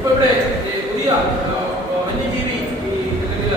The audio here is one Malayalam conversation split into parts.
ഇപ്പൊ ഇവിടെ പുതിയ വന്യജീവി അല്ലെങ്കിൽ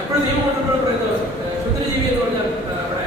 എപ്പോഴും നിയമം കൊണ്ടുവരുന്ന പറയുന്നത് ശുദ്ധജീവി എന്ന് പറഞ്ഞാൽ അവിടെ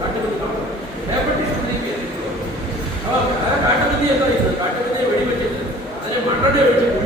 കാട്ടുപന്തിയാണ് ഡയബറ്റിസ് ശുദ്ധജീവി അപ്പോൾ കാട്ടുപന്തി എന്താ പറയുന്നത്. കാട്ടുപന്തിയെ വെടിവെച്ചിട്ട് അതിനെ മണ്ണടെ വെച്ചിട്ട്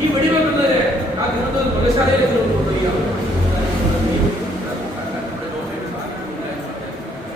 ഈ വെടിവെക്കുന്നതിന് ആ തിരുവനന്തപുരം കൊലശാലയിലേക്ക് കൊണ്ടുപോവുകയാണ്.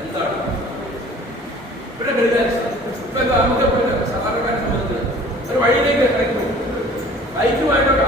എന്താണ്? ഇവിടെ കരുതാൻ ഇപ്പൊ നമുക്ക് സാധാരണ ഒരു വഴിയിലേക്ക് ഇറങ്ങി ബൈക്കുമായിട്ടൊക്കെ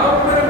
அவர்